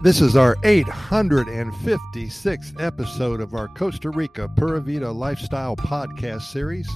This is our 856th episode of our Costa Rica Pura Vida Lifestyle Podcast Series.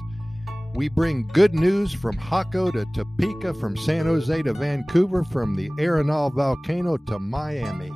We bring good news from Jaco to Topeka, from San Jose to Vancouver, from the Arenal volcano to Miami.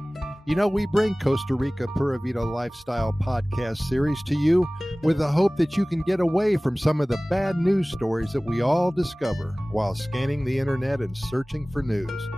You know, we bring Costa Rica Pura Vida Lifestyle Podcast Series to you with the hope that you can get away from some of the bad news stories that we all discover while scanning the internet and searching for news.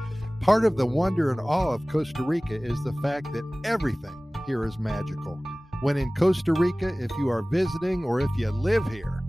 Part of the wonder and awe of Costa Rica is the fact that everything here is magical. When in Costa Rica, if you are visiting or if you live here,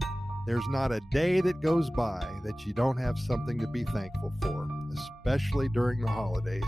there's not a day that goes by that you don't have something to be thankful for, especially during the holidays.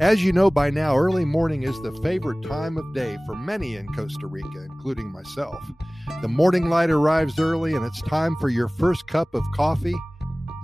As you know by now, early morning is the favorite time of day for many in Costa Rica, including myself. The morning light arrives early, and it's time for your first cup of coffee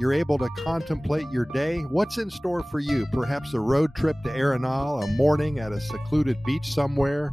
you're able to contemplate your day. What's in store for you? Perhaps a road trip to Arenal, a morning at a secluded beach somewhere,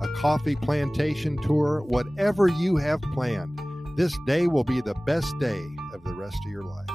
a coffee plantation tour, whatever you have planned. This day will be the best day of the rest of your life.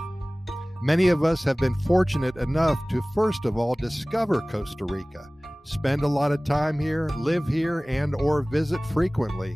Many of us have been fortunate enough to first of all discover Costa Rica, spend a lot of time here, live here and or visit frequently.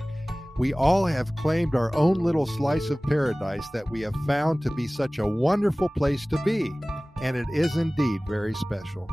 We all have claimed our own little slice of paradise that we have found to be such a wonderful place to be, and it is indeed very special.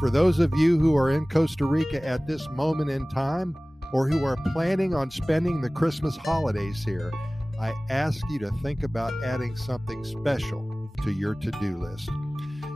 For those of you who are in Costa Rica at this moment in time, or who are planning on spending the Christmas holidays here, I ask you to think about adding something special to your to do list.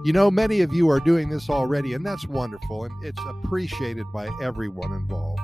You know, many of you are doing this already, and that's wonderful, and it's appreciated by everyone involved.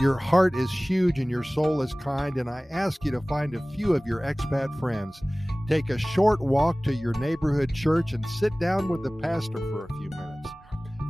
Your heart is huge and your soul is kind, and I ask you to find a few of your expat friends. Take a short walk to your neighborhood church and sit down with the pastor for a few minutes.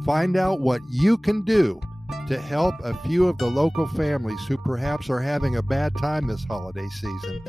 Find out what you can do to help a few of the local families who perhaps are having a bad time this holiday season.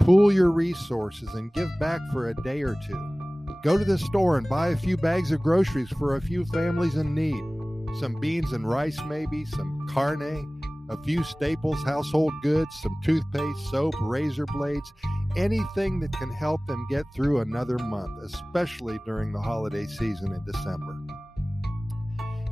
Pool your resources and give back for a day or two. Go to the store and buy a few bags of groceries for a few families in need. Some beans and rice, maybe, some carne, a few staples, household goods, some toothpaste, soap, razor blades, anything that can help them get through another month, especially during the holiday season in December.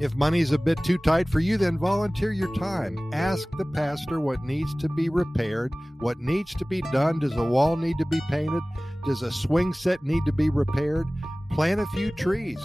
If money's a bit too tight for you, then volunteer your time. Ask the pastor what needs to be repaired, what needs to be done. Does a wall need to be painted? Does a swing set need to be repaired? Plant a few trees,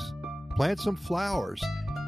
plant some flowers.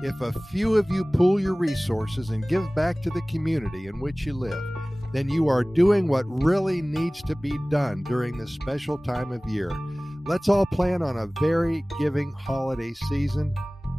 If a few of you pool your resources and give back to the community in which you live, then you are doing what really needs to be done during this special time of year. Let's all plan on a very giving holiday season.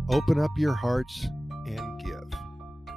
Open up your hearts and give.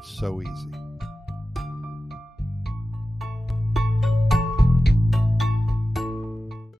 So easy.